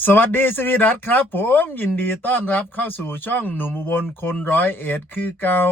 สวัสดีสวีดัตครับ ผมยินดีต้อนรับเข้าสู่ช่องหนุ่มอุบนคนร้อยเอ็ดคือเกา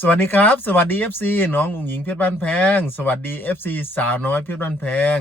สวัสดีครับ สวัสดี FC น้องอุ๋งหญิงเพชรบ้านแพง สวัสดี FC สาวน้อยเพชรบ้านแพง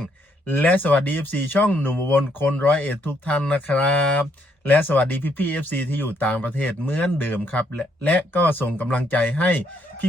และสวัสดี FC ช่องหนุ่มอุบนคนร้อยเอ็ดทุกท่านนะครับ และสวัสดีพี่พี่ FC ที่อยู่ต่างประเทศเหมือนเดิมครับและและก็ส่งกำลังใจให้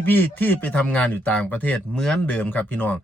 พี่ๆที่ไปทำงานอยู่ต่างประเทศเหมือนเดิมครับพี่น้อง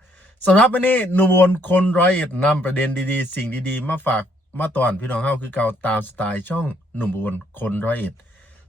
สำหรับวันนี้หนุ่มอุบลคนร้อยเอ็ดนำประเด็นดีๆ สิ่งดีๆ มาฝากมาตอนพี่น้องเฮาคือเก่าตามสไตล์ช่องหนุ่มอุบลคนร้อยเอ็ด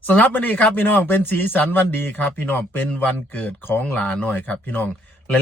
สำหรับวันนี้ครับพี่น้องเป็นสีสันวันดีครับ พี่น้องเป็นวันเกิดของหลาน้อยครับ พี่น้อง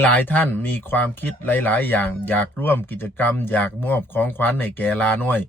หลาย ๆ ท่านมีความคิดหลาย ๆ อย่างอยากร่วมกิจกรรม อยากมอบของขวัญให้แก่ลาน้อย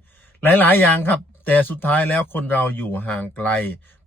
หลาย ๆ อย่างครับ แต่สุดท้ายแล้วคนเราอยู่ห่างไกล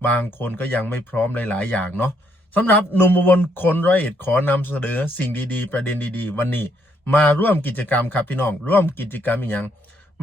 บางคนก็ยังไม่พร้อมหลาย ๆ อย่างเนาะสำหรับหนุ่มอุบนคนร้อยเอ็ดขอนำเสนอสิ่งดีๆ ประเด็นดีๆ วันนี้ มาร่วมกิจกรรมครับพี่น้อง ร่วมกิจกรรมอีกอย่าง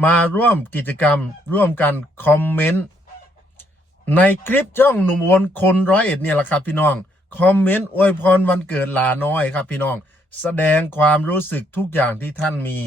มาร่วมกิจกรรมร่วมกันคอมเมนต์ในคลิปช่องหนุ่มวนคนร้อยเอ็ดเนี่ยแหละครับพี่น้องคอมเมนต์อวยพรวันเกิดหลาน้อยครับพี่น้อง แสดงความรู้สึกทุกอย่างที่ท่านมี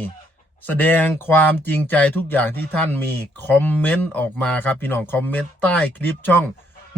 แสดงความจริงใจทุกอย่างที่ท่านมีคอมเมนต์ออกมาครับพี่น้องคอมเมนต์ใต้คลิปช่อง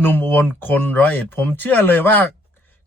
หนุ่มวนคนร้อยเอ็ดผมเชื่อเลยว่า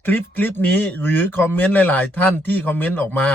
คลิปคลิปนี้หรือคอมเมนต์หลาย ๆ ท่านที่คอมเมนต์ออกมา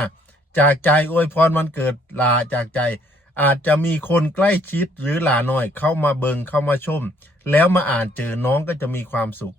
จากใจอวยพรวันเกิดลาจากใจ อาจจะมีคนใกล้ชิดหรือหลาน้อยเข้ามาเบิงเข้ามาชม แล้วมาอ่านเจอน้องก็จะมีความสุข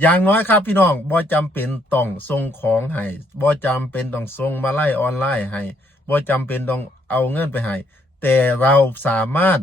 อย่างน้อยครับพี่น้องบ่จำเป็นต้องส่งของให้บ่จำเป็นต้องส่งมาไล่ออนไลน์ให้ บ่จำเป็นต้องเอาเงินไปให้แต่เราสามารถ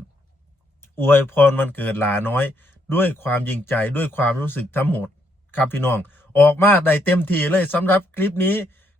อวยพรวันเกิดหลาน้อย ด้วยความจริงใจด้วยความรู้สึกทั้งหมดครับพี่น้อง ออกมาได้เต็มทีเลยสำหรับคลิปนี้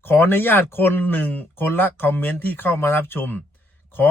ขออนุญาตคนหนึ่งคนละคอมเมนต์ที่เข้ามารับชม ขอ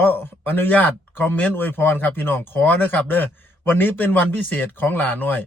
อนุญาตคอมเมนต์อวยพรครับพี่น้องขอนะครับเด้อวันนี้เป็นวันพิเศษของหลาน้อย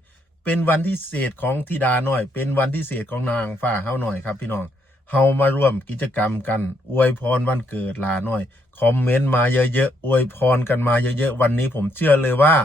เป็นวันพิเศษของธิดาน้อย เป็นวันพิเศษของนางฟ้าเฮาหน่อยครับพี่น้อง เฮามาร่วมกิจกรรมกัน อวยพรวันเกิดหลาน้อย คอมเมนต์มาเยอะๆ อวยพรกันมาเยอะๆ วันนี้ผมเชื่อเลยว่า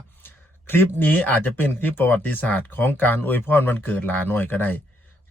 คลิปนี้อาจจะเป็นคลิปประวัติศาสตร์ของการอวยพรวันเกิดหลาน้อยก็ได้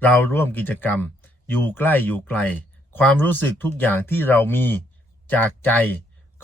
เราร่วมกิจกรรม อยู่ใกล้อยู่ไกล ความรู้สึกทุกอย่างที่เรามีจากใจ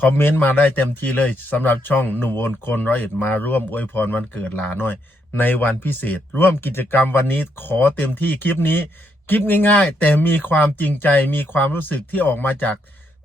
คอมเมนต์มาได้เต็มที่เลยสำหรับช่องหนุ่มวนคนร้อยเอ็ดมาร่วมอวยพรวันเกิดหลาน้อย ในวันพิเศษ ร่วมกิจกรรมวันนี้ขอเต็มที่คลิปนี้ คลิปง่ายๆ แต่มีความจริงใจมีความรู้สึกที่ออกมาจาก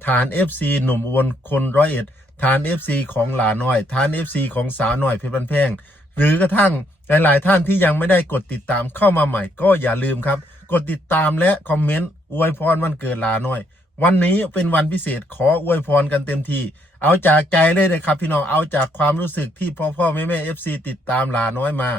ฐาน FC หนุ่มวนคนร้อยเอ็ดฐาน FC ของหลาน้อย ฐาน FC ของสาวน้อยเพชรบันแพง หรือกระทั่งหลายๆท่านที่ยังไม่ได้กดติดตามเข้ามาใหม่ก็อย่าลืมครับ กดติดตามและคอมเมนต์อวยพรวันเกิดหลาน้อย วันนี้เป็นวันพิเศษขออวยพรกันเต็มที่ เอาจากใจเลยนะครับ พี่น้องเอาจากความรู้สึกที่พ่อพ่อแม่แม่เอฟซีติดตามหลาน้อยมา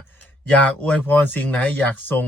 อยากอวยพรสิ่งไหนอยากส่ง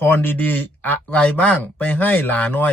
พรดีๆ อะไรบ้างไปให้หลาน้อย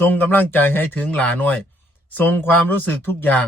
ส่งกำลังใจให้ถึงหลาน้อยส่งความรู้สึกทุกอย่าง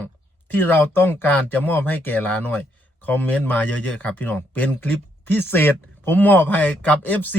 ที่เราต้องการจะมอบให้แก่หลาน้อย คอมเมนต์มาเยอะๆครับพี่น้อง เป็นคลิปพิเศษ ผมมอบให้กับ FC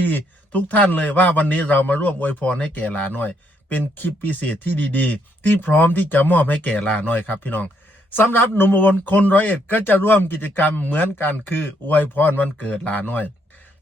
ทุกท่านเลยว่าวันนี้เรามาร่วมอวยพรให้แก่หลาน้อย เป็นคลิปพิเศษที่ดีๆ ที่พร้อมที่จะมอบให้แก่หลาน้อยครับพี่น้องสำหรับหนุ่มอุบลคนร้อยเอ็ดก็จะร่วมกิจกรรมเหมือนกันคืออวยพรวันเกิดหลาน้อย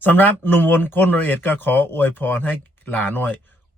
สำหรับหนุ่มอุบลคนร้อยเอ็ดก็ขออวยพรให้หลาน้อย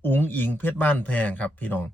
อุ๋งอิงเพชรบ้านแพงครับ พี่น้อง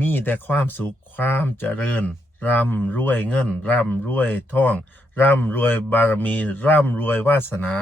มีแต่ความสุขความเจริญ ร่ำรวยเงิน ร่ำรวยทอง ร่ำรวยบารมี ร่ำรวยวาสนา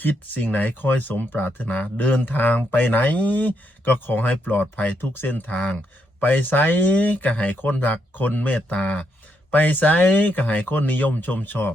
คิดสิ่งไหนค่อยสมปรารถนา เดินทางไปไหน ก็ขอให้ปลอดภัยทุกเส้นทาง ไปไซก็ให้คนรักคนเมตตา ไปไซก็ให้คนนิยมชมชอบ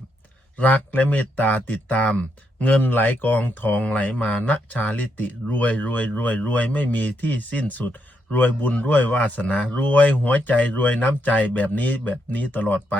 รักและเมตตาติดตาม เงินไหลกองทองไหลมานะชาลิติรวยรวยรวยรวยไม่มีที่สิ้นสุด รวยบุญรวยวาสนารวยหัวใจรวยน้ำใจแบบนี้แบบนี้ตลอดไป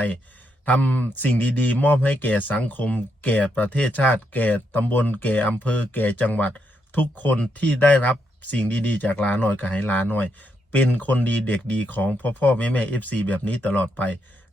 ทำสิ่งดีๆ มอบให้แก่สังคม แก่ประเทศชาติ แก่ตำบล แก่อำเภอ แก่จังหวัด ทุกคนที่ได้รับสิ่งดีๆ จากลาหน่อยกับให้ลาหน่อย เป็นคนดีเด็กดีของพ่อพ่อแม่แม่เอฟซีแบบนี้ตลอดไป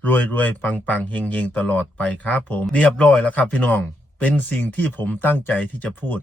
รวยรวยปังปังเฮงเฮงตลอดไปครับผม เรียบร้อยแล้วครับพี่น้อง เป็นสิ่งที่ผมตั้งใจที่จะพูด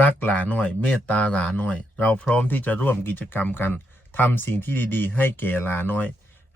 รักหลาหน่อย เมตตาหลาหน่อย เราพร้อมที่จะร่วมกิจกรรมกันทำสิ่งที่ดีๆ ให้แก่หลาน้อย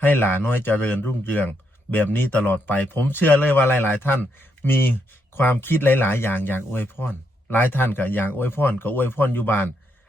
ให้หลาน้อยจเจริญรุ่งเรือง แบบนี้ตลอดไป ผมเชื่อเลยว่าหลาย ๆ ท่านมีความคิดหลาย ๆ อย่างอยากอวยพรหลายท่านก็อยากอวยพรก็อวยพรอยู่บ้าน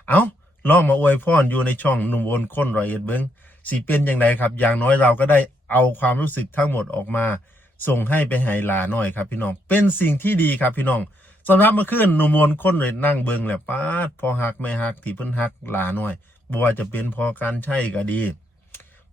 เอาลองมาอวยพรอยู่ในช่องหนุ่มวนค้นรอยเอ็ดเบิ้งสิเป็นอย่างไรครับ อย่างน้อยเราก็ได้เอาความรู้สึกทั้งหมดออกมา ส่งให้ไปให้หลาหน่อยครับพี่น้อง เป็นสิ่งที่ดีครับพี่น้องสำหรับเมื่อคืนหนุ่มวนคนเลยนั่งเบิ้งแหละป้าดพอหักไม่หักที่เพิ่นหักหลาหน่อยบ่ว่าจะเป็นพอการใช่ก็ดี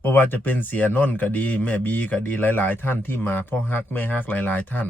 บ่ว่าจะเป็นเสียน้นก็ดี แม่บีก็ดีหลาย ๆ ท่านที่มาพ่อฮักแม่ฮักหลาย ๆ ท่าน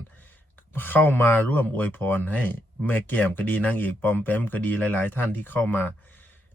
เข้ามาร่วมอวยพรให้ แม่แก้มก็ดีนางเอกปอมแปมก็ดีหลาย ๆ ท่านที่เข้ามา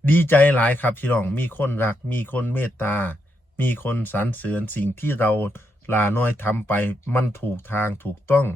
ดีใจหลายครับพี่น้องมีคนรัก มีคนเมตตา มีคนสรรเสริญสิ่งที่เรา ลาน้อยทำไปมันถูกทางถูกต้อง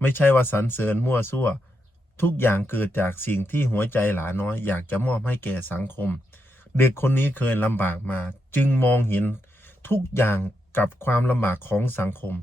ไม่ใช่ว่าสรรเสริญมั่วซั่ว ทุกอย่างเกิดจากสิ่งที่หัวใจหลาน้อย อยากจะมอบให้แก่สังคม เด็กคนนี้เคยลำบากมา จึงมองเห็นทุกอย่างกับความลำบากของสังคม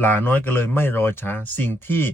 หลาน้อยก็เลยไม่รอช้า สิ่งที่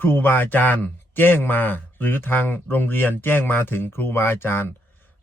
ครูบาอาจารย์แจ้งมา หรือทางโรงเรียนแจ้งมาถึงครูบาอาจารย์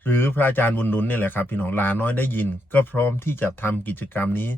หรือพระอาจารย์บุญนุนนี่แหละครับ พี่น้องหลาน้อยได้ยิน ก็พร้อมที่จะทำกิจกรรมนี้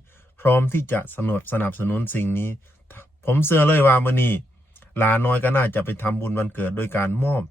พร้อมที่จะสนับสนับสนุนสิ่งนี้ ผมเชื่อเลยว่ามื่อนี้หลาน้อยก็น่าจะไปทำบุญวันเกิดโดยการมอบ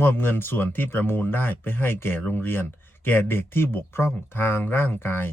มอบเงินส่วนที่ประมูลได้ไปให้แก่โรงเรียน แก่เด็กที่บกพร่องทางร่างกาย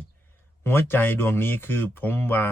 หัวใจดวงนี้คือผมว่า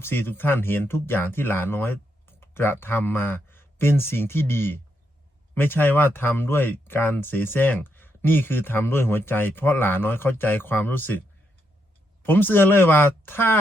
FC ทุกท่านเห็นทุกอย่างที่หลาน้อยกระทำมาเป็นสิ่งที่ดี ไม่ใช่ว่าทำด้วยการเสแสร้งนี่คือทำด้วยหัวใจ เพราะหลาน้อยเข้าใจความรู้สึก ผมเชื่อเลยว่าถ้า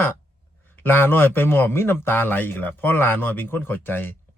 หลาน้อยไปหมอบมีน้ำตาไหลอีกละเพราะหลาน้อยเป็นคนเข้าใจ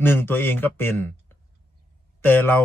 หนึ่งตัวเองก็เป็น แต่เรา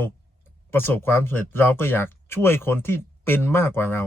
ประสบความสำเร็จเราก็อยากช่วยคนที่เป็นมากกว่าเรา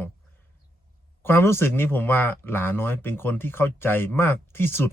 ความรู้สึกนี้ผมว่าหลาน้อยเป็นคนที่เข้าใจมากที่สุด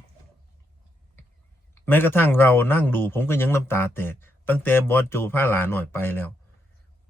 แม้กระทั่งเรานั่งดู ผมก็ยังน้ำตาแตกตั้งแต่บอสโจพาหลาหน่อยไปแล้ว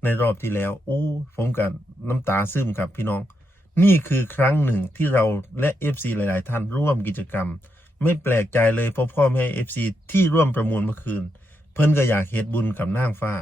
ในรอบที่แล้ว อู้ผมกับน้ำตาซึมครับพี่น้อง นี่คือครั้งหนึ่งที่เราและ FC หลาย ๆ ท่านร่วมกิจกรรม ไม่แปลกใจเลยเพราะพ่อแม่ FC ที่ร่วมประมูลเมื่อคืน เพิ่นก็อยากเฮ็ดบุญกับนางฟ้า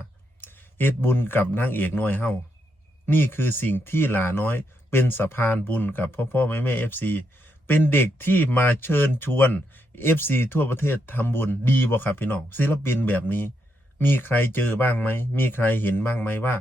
เฮ็ดบุญกับนางเอกน้อยเฮานี่คือสิ่งที่หลาน้อยเป็นสะพานบุญกับพ่อพ่อแม่แม่ FC เป็นเด็กที่มาเชิญชวน FC ทั่วประเทศทำบุญดีบ่ครับพี่น้องศิลปินแบบนี้ มีใครเจอบ้างไหม มีใครเห็นบ้างไหมว่า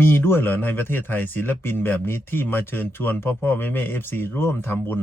มีด้วยเหรอในประเทศไทยศิลปินแบบนี้ที่มาเชิญชวนพ่อพ่อแม่แม่ FC ร่วมทำบุญ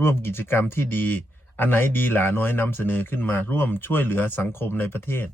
ร่วมกิจกรรมที่ดี อันไหนดีหลาน้อยนำเสนอขึ้นมาร่วมช่วยเหลือสังคมในประเทศ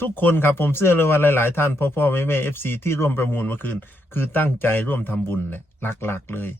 ทุกคนครับผมเชื่อเลยว่าหลาย ๆ ท่านพ่อพ่อแม่แม่ FC ที่ร่วมประมูลเมื่อคืน คือตั้งใจร่วมทำบุญแหละหลักๆเลย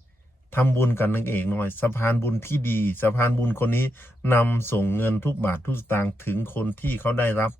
ทำบุญกันนางเอกหน่อยสะพานบุญที่ดีสะพานบุญคนนี้นำส่งเงินทุกบาททุกสตางค์ถึงคนที่เขาได้รับ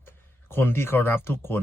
คนที่เขารับทุกคน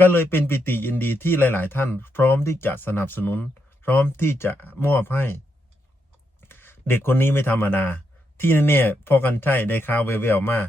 ก็เลยเป็นปิติยินดีที่หลาย ๆ ท่าน พร้อมที่จะสนับสนุน พร้อมที่จะมอบให้ เด็กคนนี้ไม่ธรรมดา ที่แน่ๆพอกันใช่ได้ข่าวแววๆมา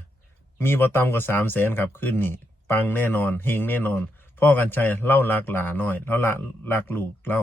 มีบอตำกว่าสามแสนครับขึ้นนี่ปังแน่นอนเฮงแน่นอน พ่อกันชัยเล่ารักหลาน้อยเล่าละรักลูกเล่า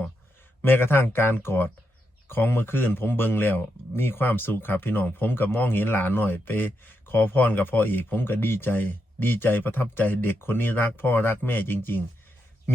แม้กระทั่งการกอดของเมื่อคืนผมเบิ่งแล้ว มีความสุขครับพี่น้อง ผมกับมองเห็นหลานหน่อยไป ขอพรกับพ่ออีก ผมก็ดีใจ ดีใจประทับใจเด็กคนนี้รักพ่อรักแม่จริง ๆ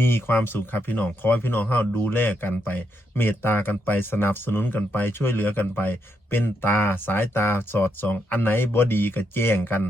มีความสุขครับพี่น้องขอให้พี่น้องเฮาดูแลกันไป เมตตากันไปสนับสนุนกันไปช่วยเหลือกันไป เป็นตาสายตาสอดส่อง อันไหนบ่ดีก็แจ้งกัน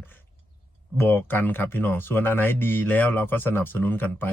บอกกันครับพี่น้องส่วนอันไหนดีแล้วเราก็สนับสนุนกันไป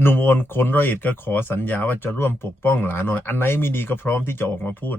หนุ่มโอนคนร้อยเอ็ดก็ขอสัญญาว่าจะร่วมปกป้องหลานหน่อย อันไหนไม่ดีก็พร้อมที่จะออกมาพูด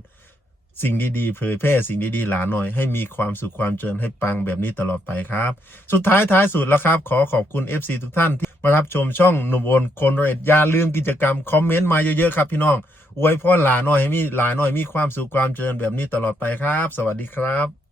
สิ่งดีๆเผยแพร่สิ่งดีๆหลานหน่อยให้มีความสุขความเจริญให้ปังแบบนี้ตลอดไปครับ สุดท้ายท้ายสุดแล้วครับ ขอขอบคุณ FC ทุกท่านที่มารับชมช่องหนุ่มโอนคนร้อยเรดอย่าลืมกิจกรรมคอมเมนต์มาเยอะๆครับพี่น้องอวยพรหลานหน่อยให้มีหลานหน่อยมีความสุขความเจริญแบบนี้ตลอดไปครับ สวัสดีครับ